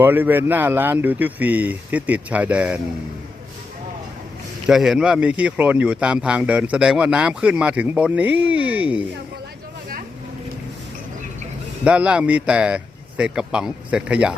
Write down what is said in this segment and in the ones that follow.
บริเวณหน้าร้านดูตี้ฟรีที่ติดชายแดน จะเห็นว่ามีขี้โคลนอยู่ตามทางเดิน แสดงว่าน้ำขึ้นมาถึงบนนี้ ด้านล่างมีแต่เศษกระป๋องเศษขยะ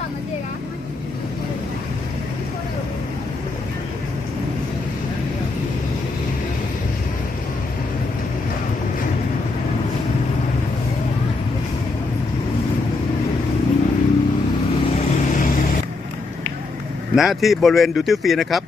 นะที่บริเวณดูทิฟรีนะครับ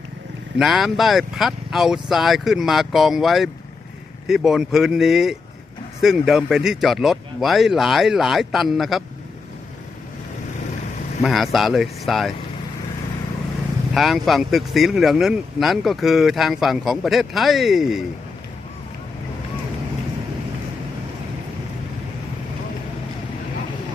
น้ำได้พัดเอาทรายขึ้นมากองไว้ที่บนพื้นนี้ ซึ่งเดิมเป็นที่จอดรถไว้หลายหลายตันนะครับ มหาศาลเลยทราย ทางฝั่งตึกสีเหลืองนั้นนั้นก็คือทางฝั่งของประเทศไทย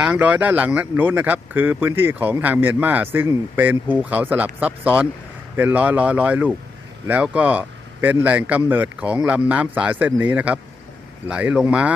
ทางดอยด้านหลังนู้นนะครับ คือพื้นที่ของทางเมียนมาซึ่งเป็นภูเขาสลับซับซ้อน เป็นร้อยร้อยร้อยลูก แล้วก็เป็นแหล่งกำเนิดของลำน้ำสายเส้นนี้นะครับ ไหลลงมา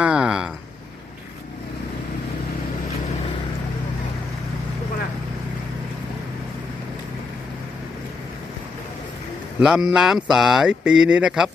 ลำน้ำสายปีนี้นะครับ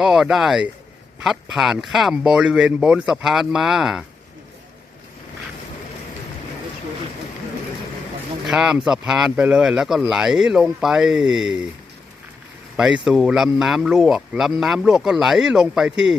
ก็ได้พัดผ่านข้ามบริเวณบนสะพานมา ข้ามสะพานไปเลย แล้วก็ไหลลงไป ไปสู่ลำน้ำลวกลำน้ำลวกก็ไหลลงไปที่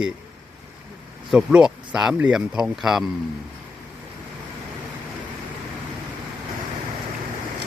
ศพลวกสามเหลี่ยมทองคำ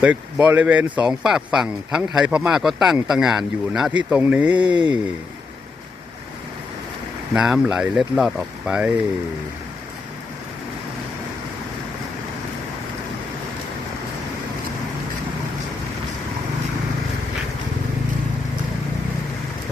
ตึกบริเวณสองฝากฝั่งทั้งไทยพม่าก็ตั้งตางานอยู่นะที่ตรงนี้ น้ำไหลเล็ดลอดออกไป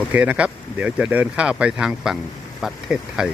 โอเคนะครับ เดี๋ยวจะเดินข้ามไปทางฝั่งประเทศไทย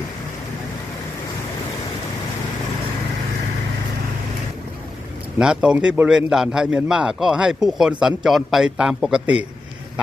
นะตรงที่บริเวณด่านไทยเมียนมาก็ให้ผู้คนสัญจรไปตามปกติ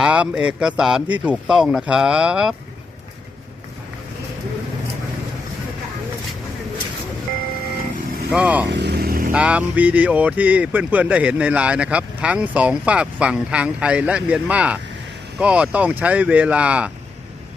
ตามเอกสารที่ถูกต้องนะครับก็ตามวิดีโอที่เพื่อนๆได้เห็นในไลน์นะครับ ทั้งสองฝากฝั่งทางไทยและเมียนมา ก็ต้องใช้เวลา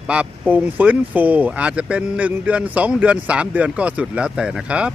ปรับปรุงฟื้นฟู อาจจะเป็น 1 เดือน 2 เดือน 3 เดือนก็สุดแล้วแต่นะครับ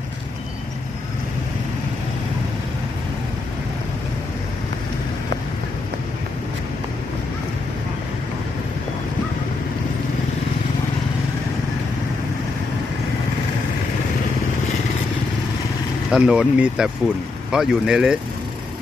ถนนมีแต่ฝุ่น เพราะอยู่ในเล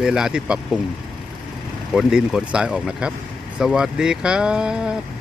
เวลาที่ปรับปรุงขนดินขนทรายออกนะครับ สวัสดีครับ